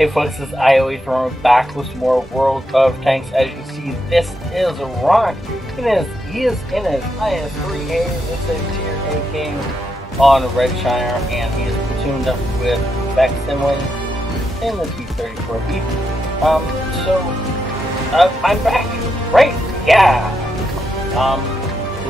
Hey folks, this is ioEther back with more World of Tanks. As you see, this is Ronnok. It is, he is in his IS-3A, it's a tier A game on Redshire, and he is platooned up with Facsimile in the T-34B. Um, so, uh, I'm back, right? Yeah! Um,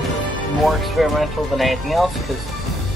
this is more experimental than anything else, because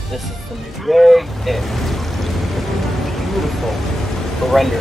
this is the new rig. It's beautiful for render.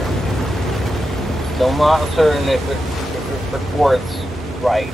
Still not certain if it, if it records right.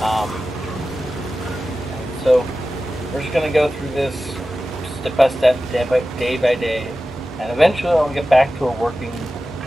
Um, so we're just gonna go through this step by step, day by day, by day and eventually I'll get back to a working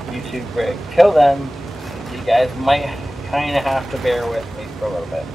YouTube rig. Till then, you guys might kind of have to bear with me for a little bit.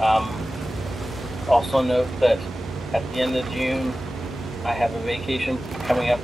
Um, also note that at the end of June, I have a vacation coming up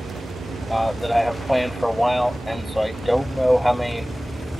uh, that I have planned for a while, and so I don't know how many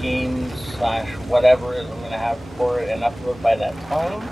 games slash whatever is I'm going to have recorded and upload by that time.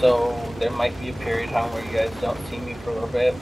So there might be a period of time where you guys don't see me for a little bit.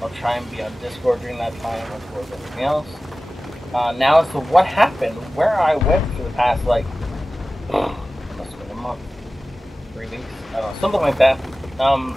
I'll try and be on Discord during that time as well as everything else. Uh, now as to what happened, where I went for the past like must have been a month, three weeks, I don't know, something like that. Um,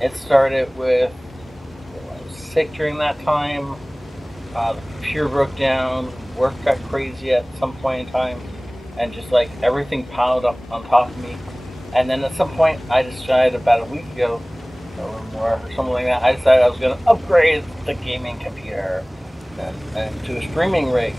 it started with sick during that time. Uh, the computer broke down. Work got crazy at some point in time, and just like everything piled up on top of me. And then at some point, I decided about a week ago, or more, or something like that, I decided I was going to upgrade the gaming computer and, and to a streaming rig.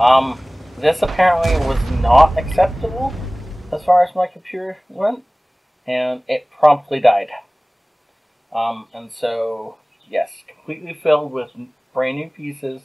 Um, this apparently was not acceptable as far as my computer went, and it promptly died. Um, and so yes, completely filled with brand new pieces.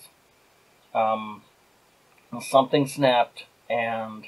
Um, something snapped and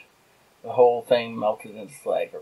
the whole thing melted into slag. Or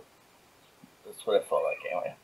that's what it felt like anyway.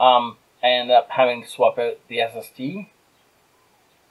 Um, I ended up having to swap out the SSD,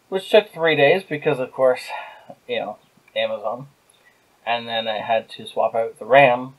which took three days because, of course, you know, Amazon. And then I had to swap out the RAM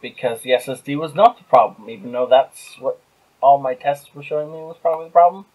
because the SSD was not the problem, even though that's what all my tests were showing me was probably the problem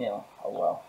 you know, oh well.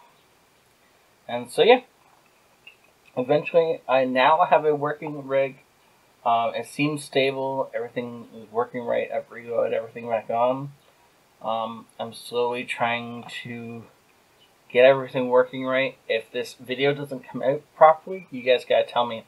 And so yeah, eventually I now have a working rig. Um, it seems stable. Everything is working right. I've reloaded everything back on. Um, I'm slowly trying to get everything working right. If this video doesn't come out properly, you guys gotta tell me.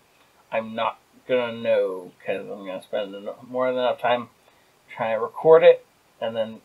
I'm not gonna know because I'm gonna spend more than enough time trying to record it and then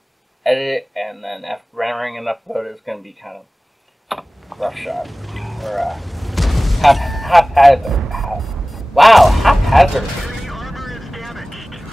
edit it, and then after rendering and upload is going to be kind of rough shot or uh, half haphazard. Half, wow, haphazard.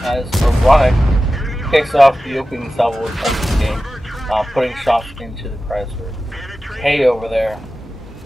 As Ronnok kicks off the opening salvo of the game, uh, putting shots into the Chrysler. Hey over there.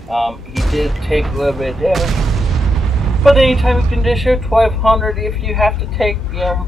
Um, he did take a little bit of damage, but anytime you can dish out 1200 if you have to take, you know,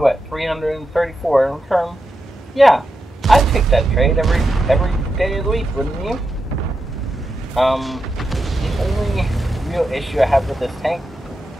what 334 in return. Yeah, I'd take that trade every every day of the week, wouldn't you? Um, the only real issue I have with this tank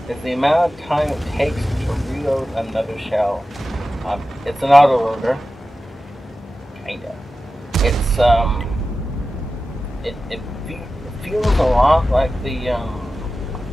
is the amount of time it takes to reload another shell. Um, it's an autoloader, kinda. It's um, it it, fe it feels a lot like the um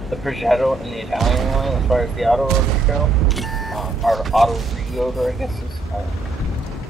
the Progetto in the Italian one as far as the autoloader go uh, or auto reloader, I guess is. Uh,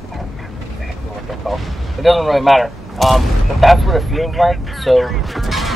don't remember exactly what they're. It doesn't really matter. Um, but that's what it feels like. So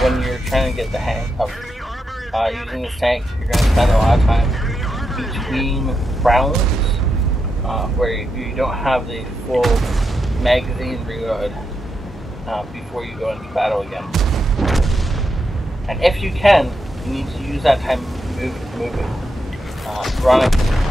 when you're trying to get the hang of uh, using this tank, you're to spend a lot of time between rounds uh, where you, you, don't have the full magazine reload uh, before you go into battle again. And if you can, you need to use that time moving. moving. Uh, Ronnok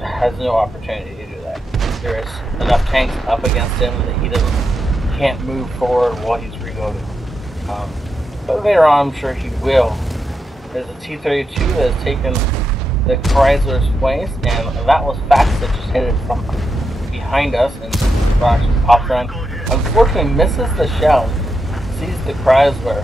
has no opportunity to do that. There is enough tanks up against him that he doesn't can't move forward while he's reloading. Um, but later on, I'm sure he will. There's a T-32 that has taken the Chrysler's place, and that was fast that just hit it from behind us and actually pops around. Unfortunately, misses the shell, sees the Chrysler,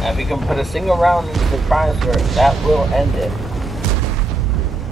and if he can put a single round into the Chrysler, that will end it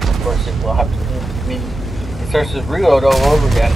Of course it will have to, I mean, he starts his reload all over again.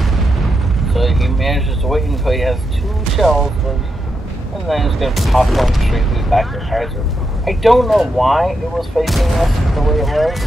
So he manages to wait until he has two shells, and then it's going to pop one straight through the back of Kaiser. I don't know why it was facing us the way it was.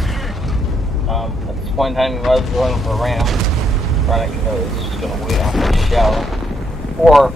Um, at this point in time, he was going for ram. Right, you know, it's just going to wait on the shell. Or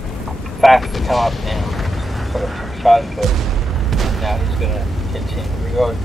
facts to come up and put a shot into it. Now he's going to continue reload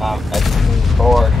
um, as he moves forward.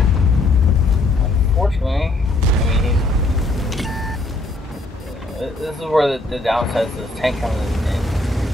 This is where the, the downside to this tank comes in.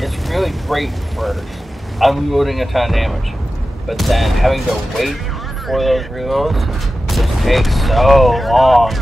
It's really great for unloading a ton of damage, but then having to wait for those reloads just takes so long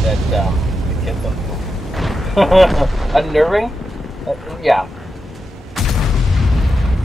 that um, it gets unnerving. Uh, yeah.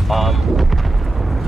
Um,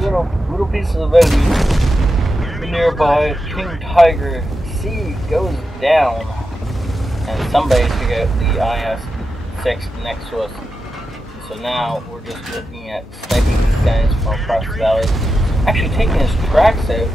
little little pieces of enemy nearby. King Tiger C goes down and somebody's get the IS-6 next to us. So now we're just looking at sniping these guys from across the valley. Actually taking his tracks out.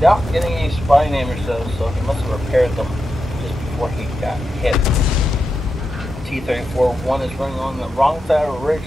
Not getting any spy damage though, so so he must have repaired them just before he got hit. T-34-1 is running on the wrong side of the ridge.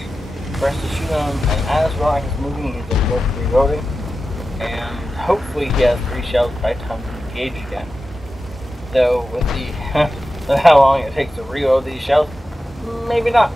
Press to shoot him, and as Ronnok is moving, he's of course reloading. And hopefully he has three shells by the time to engage again though, with the how long it takes to reload these shells, maybe not.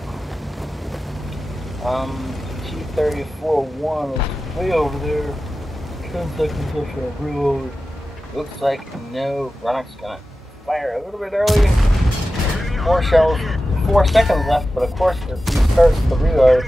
Um, T-34-1 is way over there. 10 seconds left for reload. Looks like no, Ronnok's gonna fire a little bit early. Four shells, four seconds left, but of course it restarts the reload.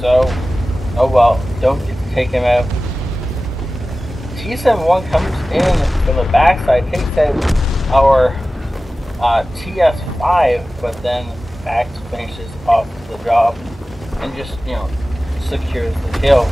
So, oh well, don't take him out. T71 comes in from the backside, takes out our uh, TS5, but then Max finishes off the job and just, you know, secures the kill.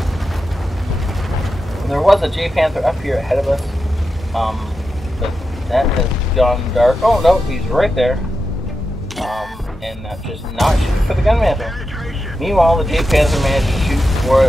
There was a J Panther up here ahead of us, um, but that has gone dark. Oh no, he's right there. Um, and uh, just not shooting for the gun mantle. Meanwhile, the J Panther managed to shoot for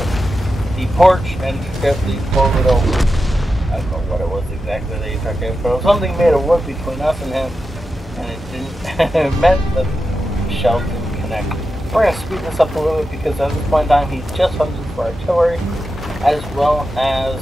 the porch and took out the poor little I don't know what it was exactly that he took out, but something made a wood between us and him, and it didn't, meant that shell didn't connect. We're to speed this up a little bit because at this point in time he's just hunting for artillery, as well as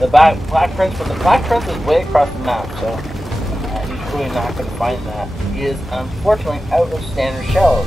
the Black, Black Prince, but the Black Prince is way across the map, so uh, he's really not going to find that. He is unfortunately out of standard shells.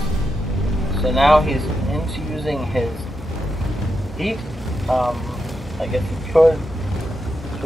So now he's into using his heat. Um, I guess he could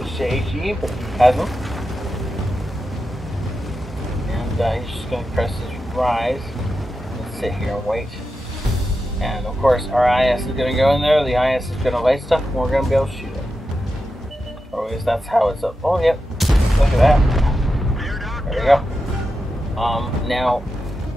switch to HE, but he hasn't. And uh, he's just going to press his rise and sit here and wait. And of course, our IS is going to go in there, the IS is going to light stuff, and we're going to be able to shoot it. Or at least that's how it's up. Oh, yep. Look at that. There we go. Um, now,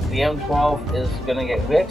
the M12 is going to get lit,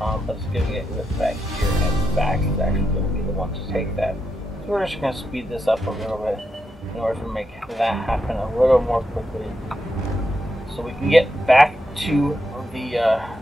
um, but it's going to get lit back here, and back is actually going to be the one to take that. We're just going to speed this up a little bit in order to make that happen a little more quickly. So we can get back to the, uh,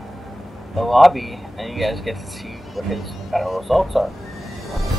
the lobby and you guys get to see what his battle results are.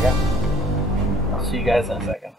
Yeah. I'll see you guys in a second.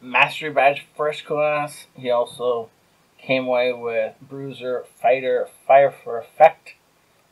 Mastery Badge First Class. He also came away with Bruiser, Fighter, Fire for Effect.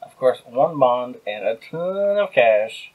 Of course, one bond and a ton of cash.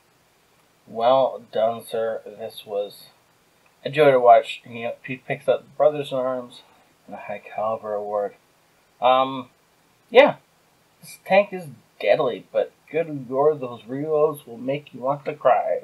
Well done, sir. This was a joy to watch. He, he picks up Brothers in Arms and a high caliber award. Um, yeah, this tank is deadly, but good lord, those reloads will make you want to cry.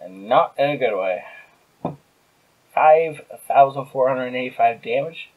And not in a good way. 5,485 damage.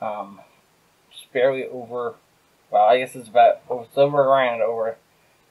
Um, just barely over, well, I guess it's about, it's over a grand over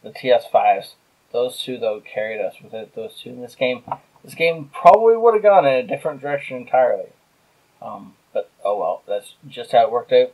the TS5s. Those two, though, carried us with it. Those two in this game. This game probably would have gone in a different direction entirely. Um, but, oh well, that's just how it worked out.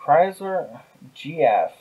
Chrysler GF.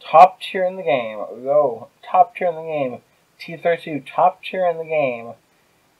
Top tier in the game. Go. Top tier in the game. T32, top tier in the game.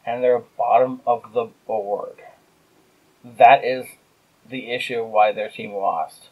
And they're bottom of the board. That is the issue why their team lost.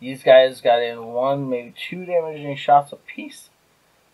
These guys got in one, maybe two damaging shots apiece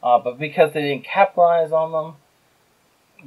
uh, but because they didn't capitalize on them,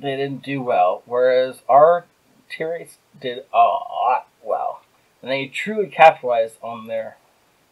they didn't do well. Whereas our tier did a lot well. And they truly capitalized on their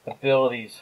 abilities.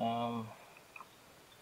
Um,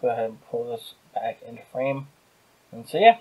go ahead and pull this back into frame. And so yeah.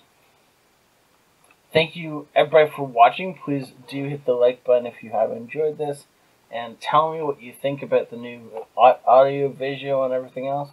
Thank you everybody for watching. Please do hit the like button if you have enjoyed this. And tell me what you think about the new audio, visual, and everything else.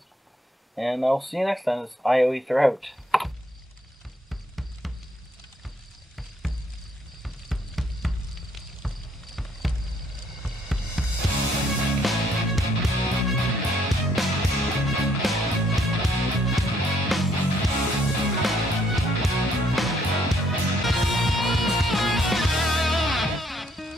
And I'll see you next time. This is ioEther out.